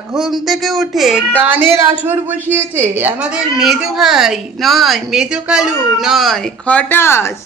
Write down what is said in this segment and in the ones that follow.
ঘুম থেকে উঠে গানের আসর বসিয়েছে। আমাদের মেজো ভাই, নয়, মেজো কালু, নয়, খটাস।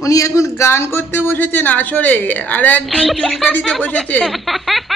উনি এখন গান করতে বসেছেন আসরে, আর একজন চুলকাটিতে বসেছেন।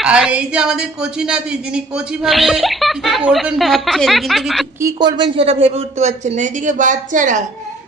আর এই যে আমাদের কচি নাতি, যিনি কচি ভাবে কিছু করবেন ভাবছেন, কিন্তু কিছু কি করবেন সেটা ভেবে উঠতে পারছেন না। এদিকে বাচ্চারা,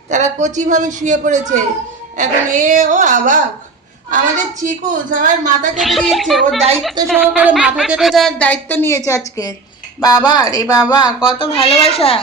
তারা কচি ভাবে শুয়ে পড়েছে। এখন এ ও আবাক। আমাদের চিকু সবার মাথা কেটে দিয়েছে। ওর দায়িত্ব সহকারে মাথা কেটে দেওয়ার দায়িত্ব নিয়েছে আজকে। বাবা রে বাবা, কত ভালোবাসা।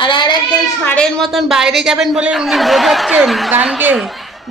আর আর একজন সারের মতন বাইরে যাবেন বলে উনি বোঝাচ্ছেন গানকে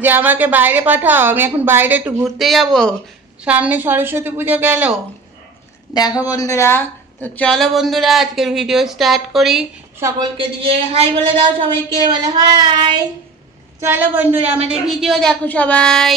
যে আমাকে বাইরে পাঠাও, আমি এখন বাইরে একটু ঘুরতে যাব। সামনে সরস্বতী পুজো গেল। দেখো বন্ধুরা, তো চলো বন্ধুরা, আজকের ভিডিও স্টার্ট করি। সকলকে দিয়ে হাই বলে দাও সবাইকে, বলে হাই। চলো বন্ধুরা, আমাদের ভিডিও দেখো সবাই।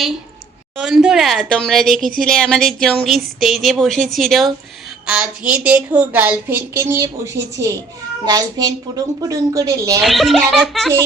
বন্ধুরা, তোমরা দেখেছিলে আমাদের জঙ্গি স্টেজে বসেছিল। আজকে দেখো গার্লফ্রেন্ডকে নিয়ে বসেছে। গার্লফ্রেন্ড পুডুং পুডুং করে ল্যাচি লাগাচ্ছে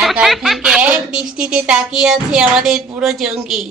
আর গার্লফ্রেন্ডকে এক দৃষ্টিতে তাকিয়ে আছে আমাদের পুরো জঙ্গি।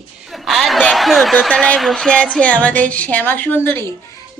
আর দেখো, দোতলায় বসে আছে আমাদের শ্যামা সুন্দরী,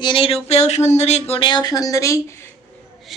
যিনি রূপেও সুন্দরী, গুণেও সুন্দরী।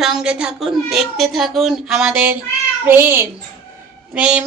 সঙ্গে থাকুন, দেখতে থাকুন আমাদের প্রেম। প্রেম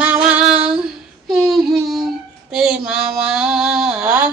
আমার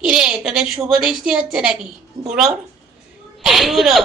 কিরে, তোদের শুভ দৃষ্টি হচ্ছে নাকি, বুড়োর? এই বুড়ো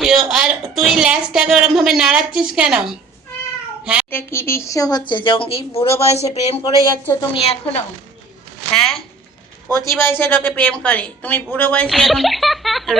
তুই আর তুই ল্যাসটাকে ওরম ভাবে নাড়াচ্ছিস কেন? হ্যাঁ এটা কি দৃশ্য হচ্ছে, জঙ্গি? বুড়ো বয়সে প্রেম করে যাচ্ছ তুমি এখনও? হ্যাঁ কচি বয়সে লোকে প্রেম করে, তুমি বুড়ো বয়সে এখন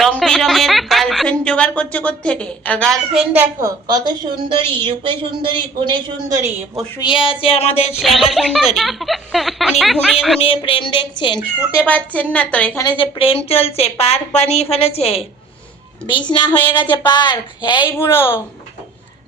রং বেরঙের গার্লফ্রেন্ড জোগাড় করছ থেকে আর গার্লফ্রেন্ড দেখো, কত সুন্দরী, রূপে সুন্দরী, গুণে সুন্দরী, শুয়ে আছে আমাদের শ্যামা সুন্দরী। উনি ঘুমিয়ে ঘুমিয়ে প্রেম দেখছেন, শুতে পাচ্ছেন না তো, এখানে যে প্রেম চলছে, পার্ক বানিয়ে ফেলেছে। বিছনা হয়ে গেছে পার্ক এই বুড়ো।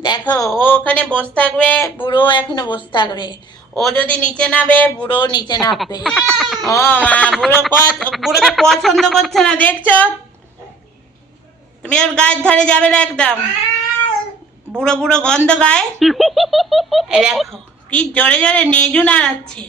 দেখো, ও ওখানে বসে থাকবে, বুড়ো এখনও বসে থাকবে। ও যদি নিচে নামবে বুড়ো নিচে নামবে। ও মা, বুড়ো বুড়োকে পছন্দ করছে না, দেখছ? তুমি আর গায়ের ধারে যাবে না একদম। বুড়ো বুড়ো গন্ধ গায়ে। দেখো, কি জোরে জোরে নেজু নাড়াচ্ছে।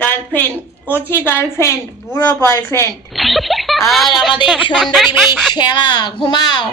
গার্লফ্রেন্ড কচি গার্লফ্রেন্ড বুড়ো বয়ফ্রেন্ড আর আমাদের সুন্দরী মেয়ে শ্যামা, ঘুমাও।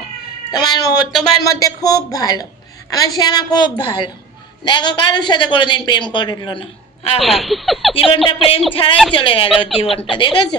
তোমার তোমার মধ্যে খুব ভালো। আমার শ্যামা খুব ভালো। দেখো, কারোর সাথে কোনোদিন প্রেম করল না। আহা, জীবনটা প্রেম ছাড়াই চলে গেল জীবনটা, দেখেছ?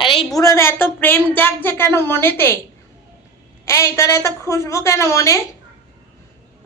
আর এই বুড়োর এত প্রেম জাগছে কেন মনেতে? এই তোর এত খুশবু কেন মনে?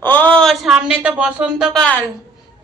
ও, সামনে তো বসন্তকাল।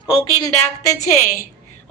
কোকিল ডাকতেছে।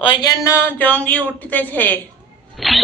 ওই জন্য জঙ্গি উঠতেছে।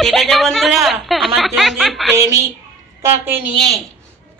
দেখেছ বন্ধুরা, আমার জঙ্গি প্রেমিকাকে নিয়ে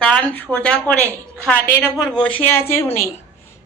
কান সোজা করে খাটের ওপর বসে আছে উনি।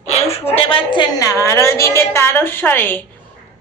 কেউ শুতে পাচ্ছেন না, আর ওইদিকে তারস্বরে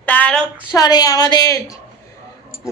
তারস্বরে আমাদের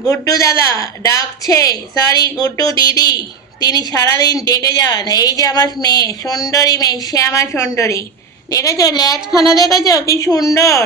গুড্ডু দাদা ডাকছে, সরি গুড্ডু দিদি। তিনি সারাদিন ডেকে যান, এই যে আমার মেয়ে, সুন্দরী মেয়ে, সে আমার সুন্দরী। দেখেছ ল্যাচখানা দেখেছ? কি সুন্দর!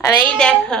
আর এই দেখো,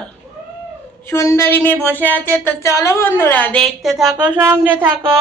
সুন্দরী মেয়ে বসে আছে। তো চলো বন্ধুরা, দেখতে থাকো, সঙ্গে থাকো।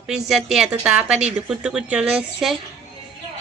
অফিস যাত্রী এত তাড়াতাড়ি দুপুর টুকুর চলে এসছে।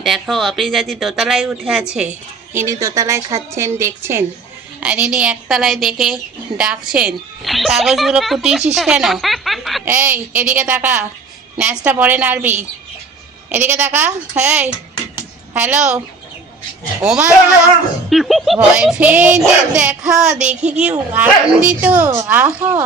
দেখো, অফিস যাত্রী দোতলায় উঠে আছে। ইনি দোতলায় খাচ্ছেন, দেখছেন? আর ইনি একতলায় দেখে ডাকছেন, কাগজগুলো কুটিয়েছিস কেন? এই, এদিকে তাকা। ন্যাচটা পরে নাড়বি। এদিকে দেখা এই হ্যালো। ওমা বয়ফ্রেন্ড দেখা দেখে কি আনন্দিত আহা।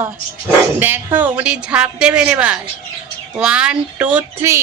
দেখো উনি ঝাঁপ দেবেন এবার। ওয়ান টু থ্রি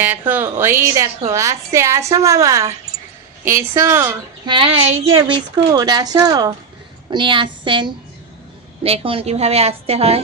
দেখো ওই দেখো আসছে আসো বাবা। এসো হ্যাঁ এই যে বিস্কুট আসো। উনি আসছেন। দেখুন কীভাবে আসতে হয়।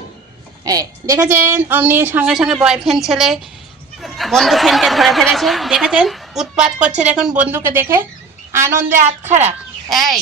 দেখেছেন? অমনি সঙ্গে সঙ্গে বয়ফ্রেন্ড ছেলে, বন্ধু ফ্রেন্ডকে ধরে ফেলেছে। দেখেছেন? উৎপাত করছে দেখুন বন্ধুকে দেখে। আনন্দে আতখারা এই,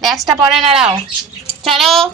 ব্যাসটা পরে নাড়াও। চলো,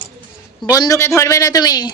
বন্ধুকে ধরবে না তুমি।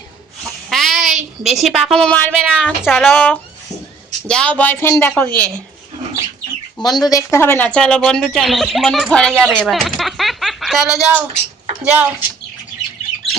এই, বেশি পাকামো মারবে না। চলো, যাও বয়ফ্রেন্ড দেখো গিয়ে। বন্ধু দেখতে হবে না। চলো, বন্ধু চলো। বন্ধু ঘরে যাবে এবার। চলো, যাও যাও।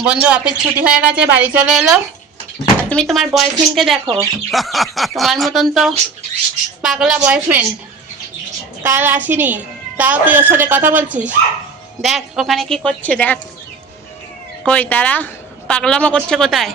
বন্ধু, অফিস ছুটি হয়ে গেছে, বাড়ি চলে এলো। তুমি তোমার বয়ফ্রেন্ডকে দেখো। তোমার মতন তো পাগলা বয়ফ্রেন্ড কাল আসিনি, তাও তুই ওর সাথে কথা বলছিস? দেখ, ওখানে কি করছে, দেখ। কই তারা? পাগলামো করছে কোথায়?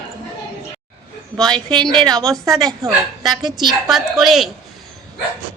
বয়ফ্রেন্ডের অবস্থা দেখো, তাকে চিৎপাত করে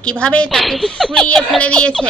কীভাবে তাকে শুইয়ে ফেলে দিয়েছে,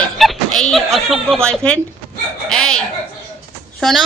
এই অসভ্য বয়ফ্রেন্ড এই, শোনো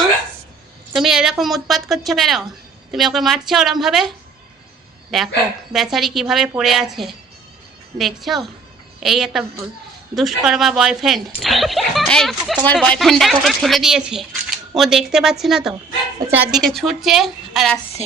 তুমি এরকম উৎপাত করছ কেন? তুমি ওকে মারছো ওরমভাবে? দেখো, বেচারি কীভাবে পড়ে আছে। দেখছ? এই একটা দুষ্কর্মা বয়ফ্রেন্ড এই, তোমার বয়ফ্রেন্ড দেখো, ওকে ফেলে দিয়েছে। ও দেখতে পাচ্ছে না তো। ও চারদিকে ছুটছে আর আসছে।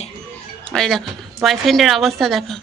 ওই দেখো বয়ফ্রেন্ডের অবস্থা দেখো।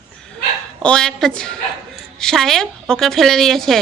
ও একটা সাহেব, ওকে ফেলে দিয়েছে।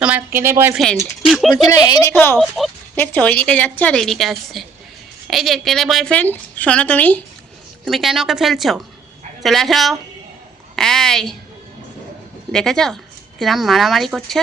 তোমার কেলে বয়ফ্রেন্ড বুঝলে? এই দেখো। দেখছ? ওইদিকে যাচ্ছে আর এইদিকে আসছে। এই যে কেলে বয়ফ্রেন্ড শোনো তুমি। তুমি কেন ওকে ফেলছো? চলে আসো। এই, দেখেছ? কিরম মারামারি করছে।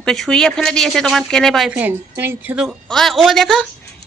ওকে শুইয়ে ফেলে দিয়েছে তোমার কেলে বয়ফ্রেন্ড তুমি শুধু, ও দেখো,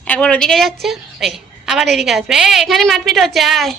একবার ওদিকে যাচ্ছে। এই, আবার এদিকে আসবে। এই, এখানে মারপিট হচ্ছে, আয়।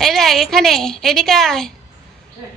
এই দেখ, এখানে, এদিকে আয়।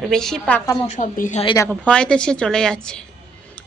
বেশি পাকামো সব বিষয়। দেখো, ভয়তে সে চলে যাচ্ছে।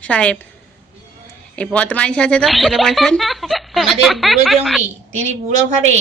সাহেব এই বদমাইশ আছে তো কেলে বয়ফ্রেন্ড? আমাদের বুড়ো জঙ্গি, তিনি বুড়োভাবে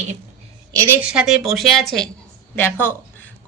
এদের সাথে বসে আছেন দেখো,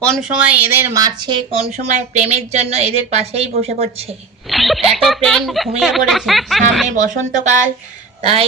কোন সময় এদের মারছে, কোন সময় প্রেমের জন্য এদের পাশেই বসে পড়ছে। এত প্রেম ঘুমিয়ে পড়েছে। সামনে বসন্তকাল, তাই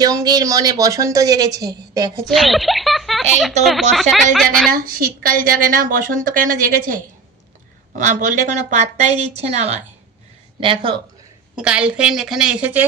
জঙ্গির মনে বসন্ত জেগেছে। দেখেছ? এই তোর বর্ষাকাল জাগে না, শীতকাল জাগে না, বসন্ত কেন জেগেছে? মা বললে কোনো পাত্তাই দিচ্ছে না আমায়। দেখো গার্লফ্রেন্ড এখানে এসেছে।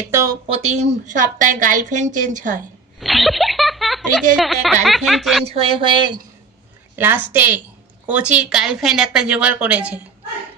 এ তো প্রতি সপ্তাহে গার্লফ্রেন্ড চেঞ্জ হয়। তুই যে গার্লফ্রেন্ড চেঞ্জ হয়ে হয়ে লাস্টে কোচি গার্লফ্রেন্ড একটা জোগাড় করেছে।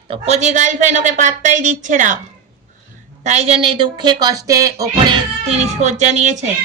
তো কোচি গার্লফ্রেন্ড ওকে পাত্তাই দিচ্ছে না। তাই জন্য দুঃখে কষ্টে ওপরে তিনি শয্যা নিয়েছেন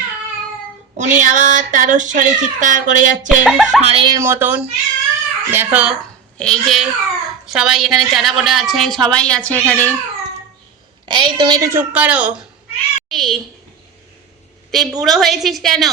উনি আবার তারস্বরে চিৎকার করে যাচ্ছেন ষাঁড়ের মতন। দেখো, এই যে সবাই এখানে চারা পোটা আছে সবাই আছে এখানে। এই, তুমি একটু চুপ করো। তুই বুড়ো হয়েছিস কেন?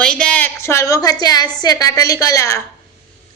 ওই দেখ, সর্বখাচে আসছে কাটালি কলা।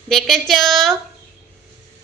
দেখেছ?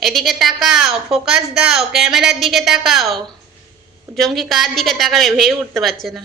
এদিকে তাকাও ফোকাস দাও, ক্যামেরার দিকে তাকাও। জঙ্গি কার দিকে তাকাবে ভেবে উঠতে পারছে না।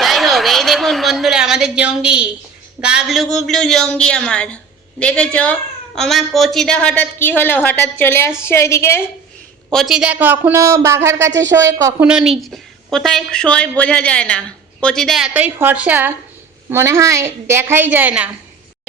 যাই হোক, এই দেখুন বন্ধুরা, আমাদের জঙ্গি। গাবলু গুবলু জঙ্গি আমার। দেখেছ? আমার কচিদা হঠাৎ কি হলো? হঠাৎ চলে আসছে ওইদিকে? কচিদা কখনো বাঘার কাছে শোয়, কখনো নিজ কোথায় শোয় বোঝা যায় না। কচিদা এতই ফর্সা, মনে হয় দেখাই যায় না।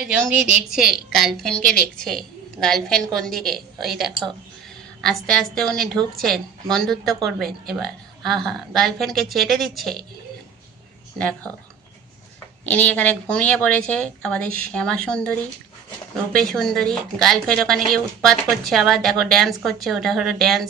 জঙ্গি দেখছে, গার্লফ্রেন্ডকে দেখছে। গার্লফ্রেন্ড কোন দিকে? ওই দেখো। আস্তে আস্তে উনি ঢুকছেন, বন্ধুত্ব করবেন এবার। আহা, গার্লফ্রেন্ডকে চেটে দিচ্ছে? দেখো। ইনি এখানে ঘুমিয়ে পড়েছে, আমাদের শ্যামা সুন্দরী রূপে সুন্দরী গার্লফ্রেন্ড ওখানে গিয়ে উৎপাত করছে আবার, দেখো ড্যান্স করছে, ওটা হলো ড্যান্স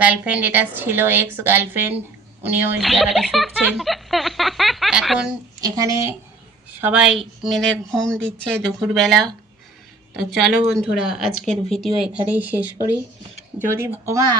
গার্লফ্রেন্ড এটা ছিল এক্স গার্লফ্রেন্ড উনি ওই জায়গাটা শুকছেন। এখন এখানে সবাই মিলে ঘুম দিচ্ছে দুপুরবেলা। তো চলো বন্ধুরা, আজকের ভিডিও এখানেই শেষ করি। যদি ওমা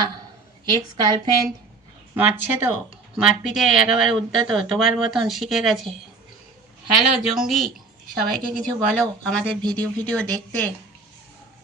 এক্স গার্লফ্রেন্ড মারছে তো, মারপিটে একেবারে উদ্যত, তোমার মতন শিখে গেছে। হ্যালো জঙ্গি। সবাইকে কিছু বলো, আমাদের ভিডিও ভিডিও দেখতে।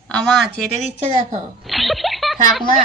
আমা, চেটে দিচ্ছে দেখো। ঠাকমা,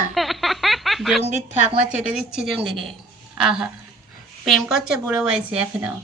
জঙ্গির ঠাকমা চেটে দিচ্ছে জঙ্গিকে। আহা, প্রেম করছে বুড়ো বয়সে এখনও।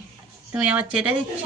তুমি আবার চেটে দিচ্ছ?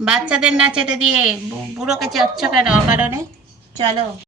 বাচ্চাদের না চেটে দিয়ে বুড়োকে চাচ্ছ কেন অকারণে? চলো।